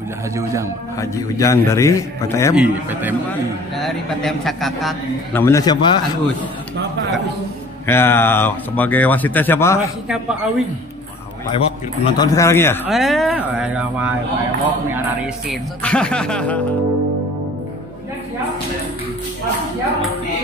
Udah Haji Ujang, Pak. Haji Ujang dari PTM. I, PTM. Dari PTM Cakakak Namanya siapa? Agus. Ya, sebagai wasitnya siapa? Wasitnya Pak Awin. Pak Ewok nonton sekarang ya? Eh, mah Pak Ewok nih analisin. Di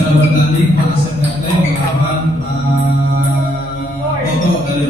segala bertanding Pak Gatle melawan Pak Toto dari.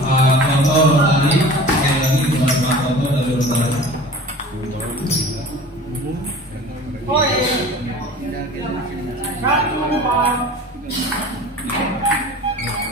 Pak Toto Rotary sekali lagi kepada Pak Toto dari. Satu, empat. Tiga. Oke.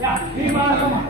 Ya, lima sama.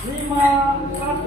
Dua, enam.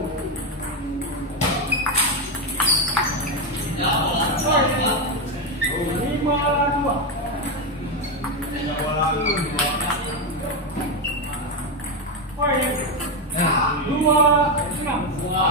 Dua, enam. Dua,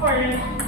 enam.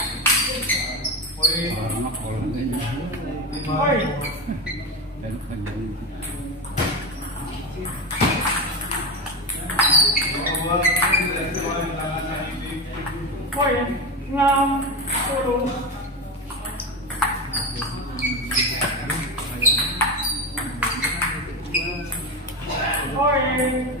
standing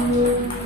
Yeah.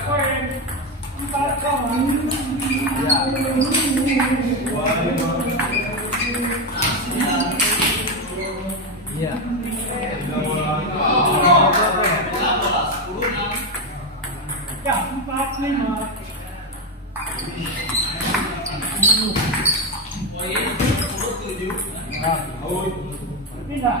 Pindah.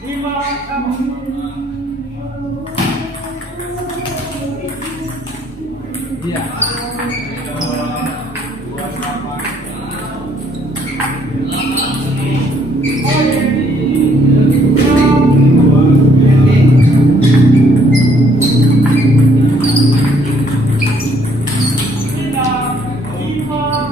Lima sama. Pindah.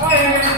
Fire!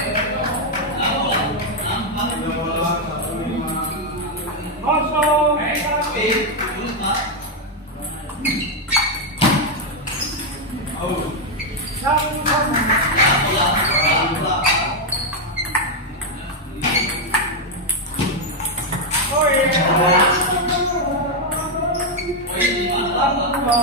Di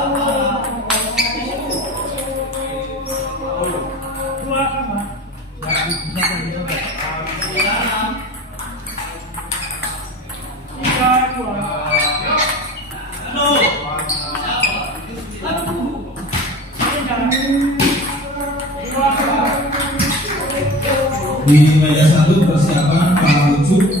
meja satu persiapan para lucu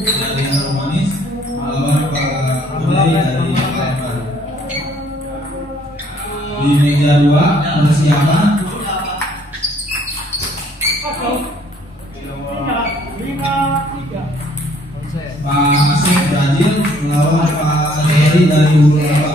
dari. Di meja dua. Lima tiga. Pak Asep Brazil melawan Pak Heri dari Laba.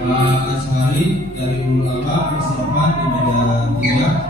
Pak Ashari dari Hulu Laba persiapan di meja tiga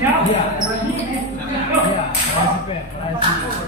sama. Ya. Sembilan. Delapan. Siap. Yuk.